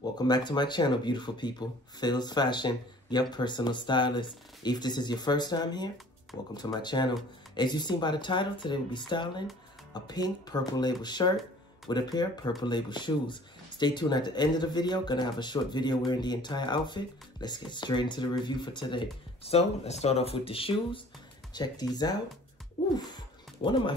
Welcome back to my channel, beautiful people. Phills Fashion, your personal stylist. If this is your first time here, welcome to my channel. As you've seen by the title, today we'll be styling a pink purple label shirt with a pair of purple label shoes. Stay tuned at the end of the video. Gonna have a short video wearing the entire outfit. Let's get straight into the review for today. So let's start off with the shoes. Check these out. Oof, one of my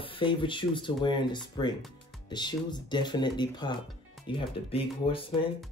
favorite shoes to wear in the spring. The shoes definitely pop. You have the big horseman.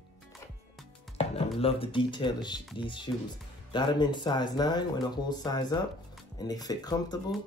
I love the detail of sh these shoes. Got them in size 9, went a whole size up. And they fit comfortable.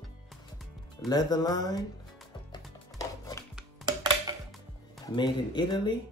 Leather line. Made in Italy.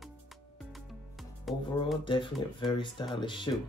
Overall, definitely a very stylish shoe.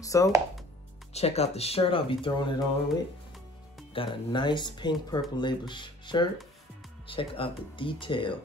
So, check out the shirt I'll be throwing it on with. Got a nice pink purple label sh shirt. Check out the detail.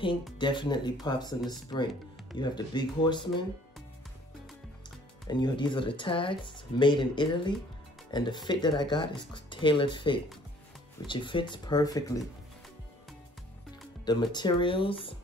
Pink definitely pops in the spring. You have the big horseman. And you have, these are the tags, made in Italy. And the fit that I got is tailored fit, which it fits perfectly. The materials,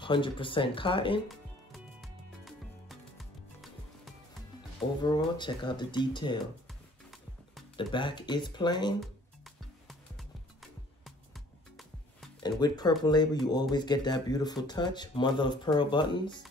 100% cotton. Overall, check out the detail. The back is plain. And with purple label, you always get that beautiful touch. Mother of pearl buttons.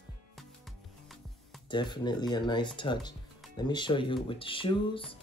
Definitely a nice touch. Let me show you with the shoes.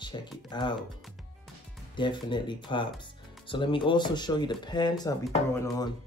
Check it out. Definitely pops. So let me also show you the pants I'll be throwing on.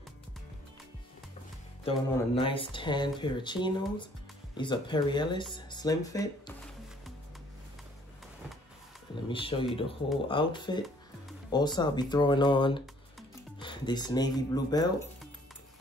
Throwing on a nice tan pair of chinos. These are Perry Ellis Slim Fit. Let me show you the whole outfit. Also, I'll be throwing on this navy blue belt.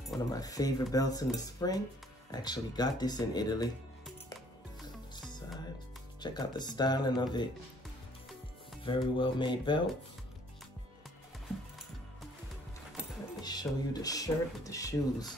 One of my favorite belts in the spring. Actually got this in Italy. Check out the styling of it. Very well made belt. Let me show you the shirt with the shoes.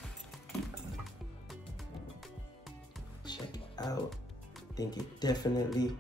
Check it out. I think it definitely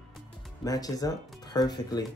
matches up perfectly.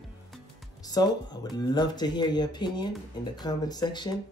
So I would love to hear your opinion in the comment section,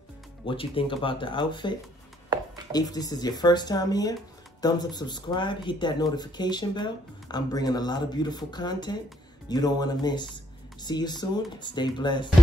what you think about the outfit. If this is your first time here, thumbs up, subscribe, hit that notification bell. I'm bringing a lot of beautiful content you don't want to miss. See you soon. Stay blessed.